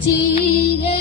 Tire,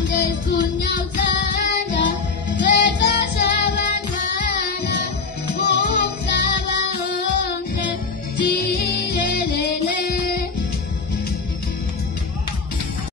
Andes punya kau